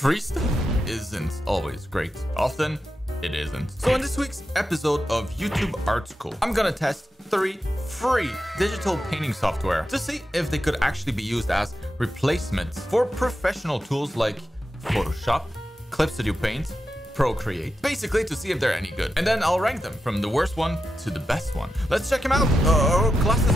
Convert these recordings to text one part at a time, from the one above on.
Free stuff isn't always great. Often, it isn't. So in this week's episode of YouTube Art School, I'm gonna test three free digital painting software to see if they could actually be used as replacements for professional tools like Photoshop, Clip Studio Paint, Procreate, basically to see if they're any good. And then I'll rank them from the worst one to the best one. Let's check them out. Uh, class is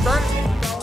starting.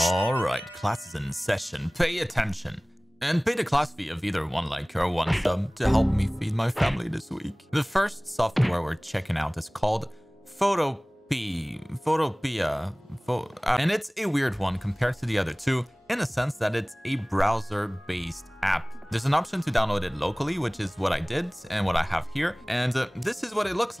All right, class is in session. Pay attention. And pay the class fee of either one like or one sub to help me feed my family this week. The first software we're checking out is called Photopea. Photopea. Pho uh, and it's a weird one compared to the other two in the sense that it's a browser-based app. There's an option to download it locally, which is what I did and what I have here. And uh, this is what it looks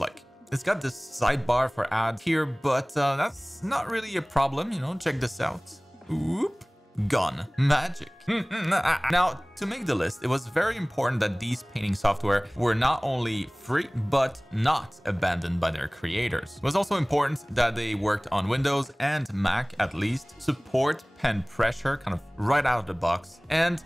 like. It's got this sidebar for ads here, but uh, that's not really a problem. You know, check this out. Oop. Gone. Magic. now, to make the list, it was very important that these painting software were not only free, but not abandoned by their creators. It was also important that they worked on Windows and Mac at least, support pen pressure kind of right out of the box, and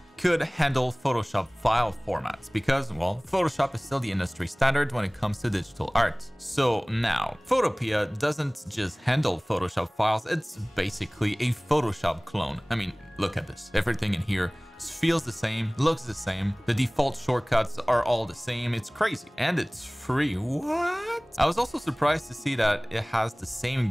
could handle Photoshop file formats because, well, Photoshop is still the industry standard when it comes to digital art. So now, Photopea doesn't just handle Photoshop files, it's basically a Photoshop clone. I mean, look at this. Everything in here feels the same, looks the same. The default shortcuts are all the same. It's crazy. And it's free. What? I was also surprised to see that it has the same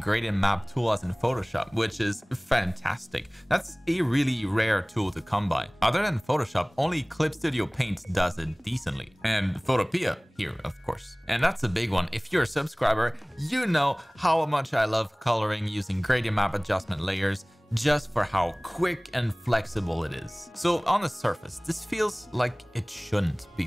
gradient map tool as in Photoshop, which is fantastic. That's a really rare tool to come by. Other than Photoshop, only Clip Studio Paint does it decently. And Photopea here, of course. And that's a big one. If you're a subscriber, you know how much I love coloring using gradient map adjustment layers just for how quick and flexible it is. So on the surface, this feels like it shouldn't be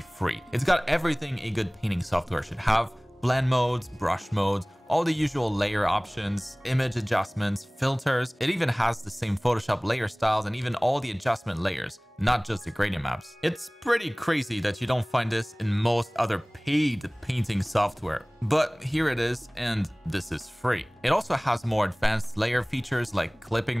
free. It's got everything a good painting software should have, blend modes, brush modes, all the usual layer options, image adjustments, filters. It even has the same Photoshop layer styles and even all the adjustment layers, not just the gradient maps. It's pretty crazy that you don't find this in most other paid painting software, but here it is and this is free. It also has more advanced layer features like clipping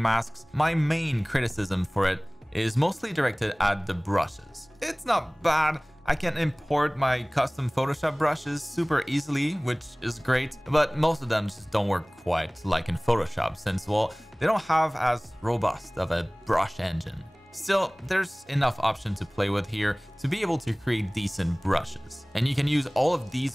masks. My main criticism for it is mostly directed at the brushes. It's not bad, I can import my custom Photoshop brushes super easily, which is great, but most of them just don't work quite like in Photoshop since, well, they don't have as robust of a brush engine. Still, there's enough option to play with here to be able to create decent brushes. And you can use all of these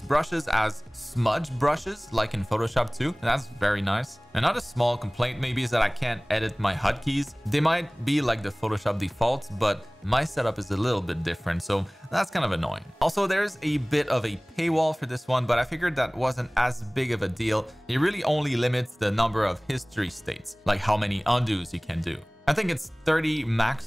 brushes as smudge brushes like in Photoshop too. And that's very nice. Another small complaint maybe is that I can't edit my hotkeys. They might be like the Photoshop defaults, but my setup is a little bit different, so that's kind of annoying. Also, there's a bit of a paywall for this one, but I figured that wasn't as big of a deal. It really only limits the number of history states, like how many undos you can do. I think it's 30 max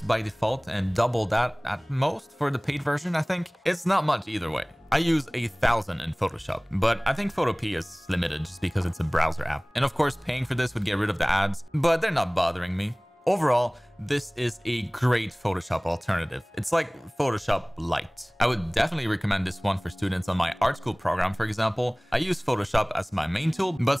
by default and double that at most for the paid version, I think. It's not much either way. I use a thousand in Photoshop, but I think Photopea is limited just because it's a browser app. And of course, paying for this would get rid of the ads, but they're not bothering me. Overall, this is a great Photoshop alternative. It's like Photoshop Lite. I would definitely recommend this one for students on my art school program, for example. I use Photoshop as my main tool, but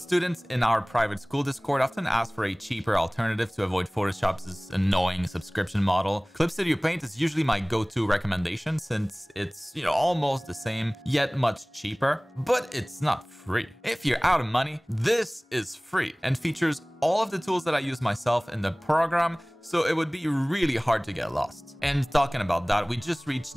students in our private school Discord often ask for a cheaper alternative to avoid Photoshop's annoying subscription model. Clip Studio Paint is usually my go-to recommendation since it's, you know, almost the same, yet much cheaper, but it's not free. If you're out of money, this is free and features all of the tools that I use myself in the program, so it would be really hard to get lost. And talking about that, we just reached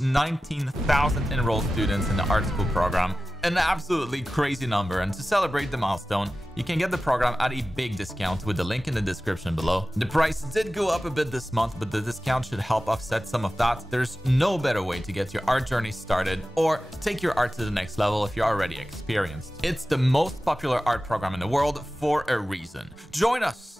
19,000 enrolled students in the art school program, an absolutely crazy number. And to celebrate the milestone, you can get the program at a big discount with the link in the description below. The price did go up a bit this month, but the discount should help offset some of that. There's no better way to get your art journey started or take your art to the next level if you're already experienced. It's the most popular art program in the world for a reason. Join us.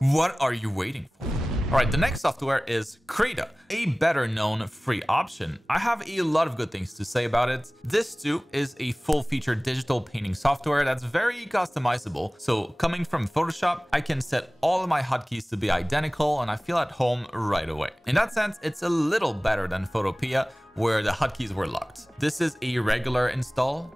What are you waiting for? All right, the next software is Krita, a better known free option. I have a lot of good things to say about it. This too is a full featured digital painting software that's very customizable. So coming from Photoshop, I can set all of my hotkeys to be identical and I feel at home right away. In that sense, it's a little better than Photopea, where the hotkeys were locked. This is a regular install,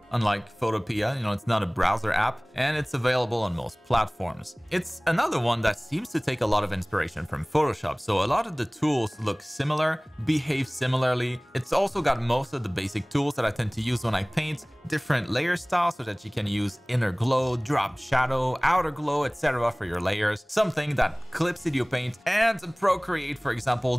unlike Photopea, you know, it's not a browser app. and it's available on most platforms. It's another one that seems to take a lot of inspiration from Photoshop, so a lot of the tools look similar, behave similarly. It's also got most of the basic tools that I tend to use when I paint, different layer styles so that you can use inner glow, drop shadow, outer glow, etc. for your layers, something that Clip Studio Paint and Procreate, for example,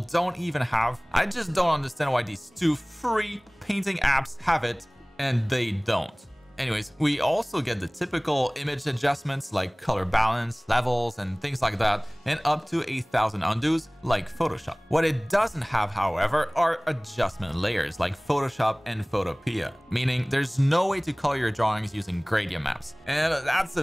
don't even have. I just don't understand why these two free painting apps have it and they don't. Anyways, we also get the typical image adjustments like color balance, levels, and things like that, and up to 8000 undos like Photoshop. What it doesn't have, however, are adjustment layers like Photoshop and Photopea, meaning there's no way to color your drawings using gradient maps. And that's a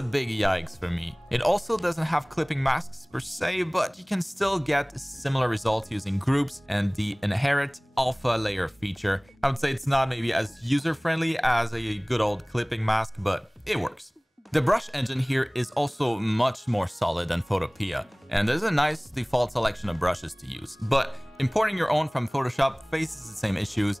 big yikes for me. It also doesn't have clipping masks per se, but you can still get similar results using groups and the inherent alpha layer feature. I would say it's not maybe as user-friendly as a good old clipping mask, but it works. The brush engine here is also much more solid than Photopea, and there's a nice default selection of brushes to use. But importing your own from Photoshop faces the same issues,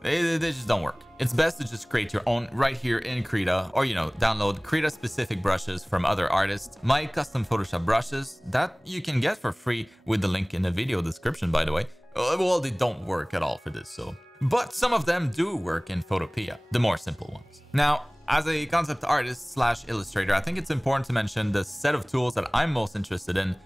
they, they just don't work. It's best to just create your own right here in Krita, or you know, download Krita specific brushes from other artists. My custom Photoshop brushes that you can get for free with the link in the video description by the way, Uh, well, they don't work at all for this, so. But some of them do work in Photopea, the more simple ones. Now, as a concept artist slash illustrator, I think it's important to mention the set of tools that I'm most interested in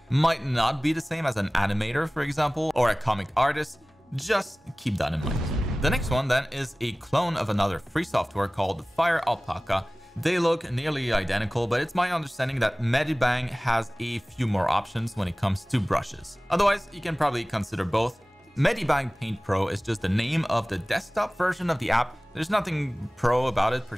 might not be the same as an animator, for example, or a comic artist. Just keep that in mind. The next one then is a clone of another free software called Fire Alpaca. They look nearly identical, but it's my understanding that Medibang has a few more options when it comes to brushes. Otherwise, you can probably consider both. Medibang Paint Pro is just the name of the desktop version of the app. There's nothing pro about it per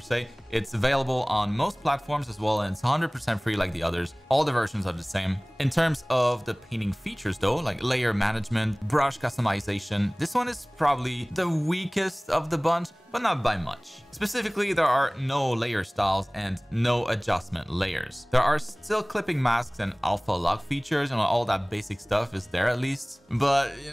se. It's available on most platforms as well and it's 100% free like the others. All the versions are the same. In terms of the painting features though, like layer management, brush customization, this one is probably the weakest of the bunch but not by much. Specifically, there are no layer styles and no adjustment layers. There are still clipping masks and alpha lock features and all that basic stuff is there at least. But, you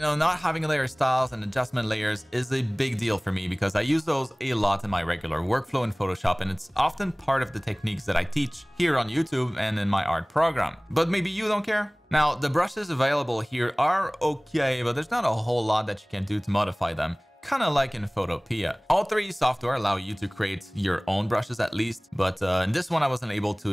know, not having layer styles and adjustment layers is a big deal for me because I use those a lot in my regular workflow in Photoshop and it's often part of the techniques that I teach here on YouTube and in my art program. But maybe you don't care? Now, the brushes available here are okay, but there's not a whole lot that you can do to modify them kind of like in Photopea. All three software allow you to create your own brushes at least, but uh, in this one I wasn't able to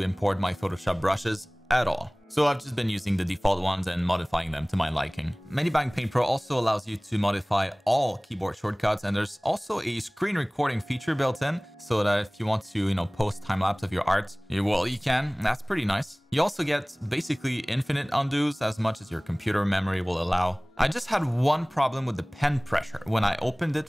import my Photoshop brushes at all. So I've just been using the default ones and modifying them to my liking. Medibang Paint Pro also allows you to modify all keyboard shortcuts and there's also a screen recording feature built in so that if you want to, you know, post time lapse of your art, well, you can. That's pretty nice. You also get basically infinite undos as much as your computer memory will allow. I just had one problem with the pen pressure when I opened it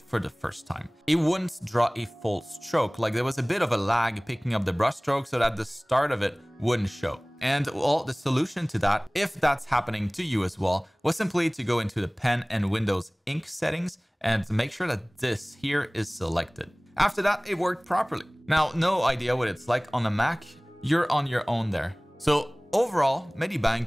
for the first time. It wouldn't draw a full stroke, like there was a bit of a lag picking up the brush stroke so that the start of it wouldn't show. And well, the solution to that, if that's happening to you as well, was simply to go into the pen and Windows ink settings and make sure that this here is selected. After that, it worked properly. Now, no idea what it's like on a Mac. You're on your own there. So overall, Medibang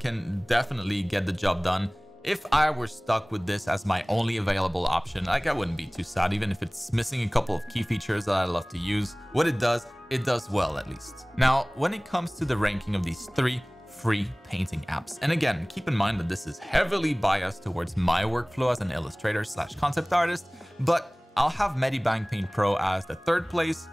can definitely get the job done. If I were stuck with this as my only available option, like I wouldn't be too sad, even if it's missing a couple of key features that I love to use. What it does, it does well at least. Now, when it comes to the ranking of these three free painting apps, and again, keep in mind that this is heavily biased towards my workflow as an illustrator slash concept artist, but I'll have Medibang Paint Pro as the third place,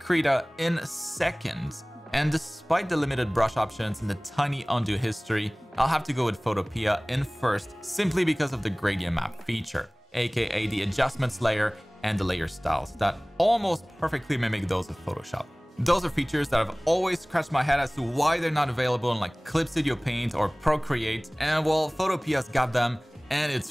Krita in second, and despite the limited brush options and the tiny undo history, I'll have to go with Photopea in first simply because of the gradient map feature, aka the adjustments layer and the layer styles that almost perfectly mimic those of Photoshop. Those are features that I've always scratched my head as to why they're not available in like Clip Studio Paint or Procreate, and well, Photopea's got them and it's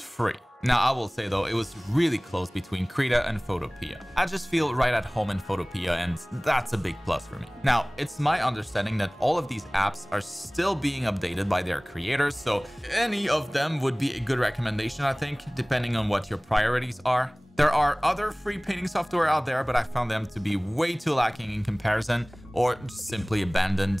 free. Now, I will say though, it was really close between Krita and Photopea. I just feel right at home in Photopea and that's a big plus for me. Now, it's my understanding that all of these apps are still being updated by their creators, so any of them would be a good recommendation, I think, depending on what your priorities are. There are other free painting software out there, but I found them to be way too lacking in comparison or simply abandoned,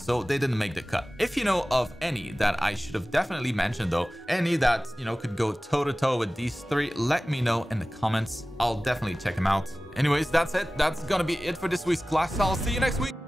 so they didn't make the cut. If you know of any that I should have definitely mentioned though, any that, you know, could go toe to toe with these three, let me know in the comments. I'll definitely check them out. Anyways, that's it. That's gonna be it for this week's class. I'll see you next week.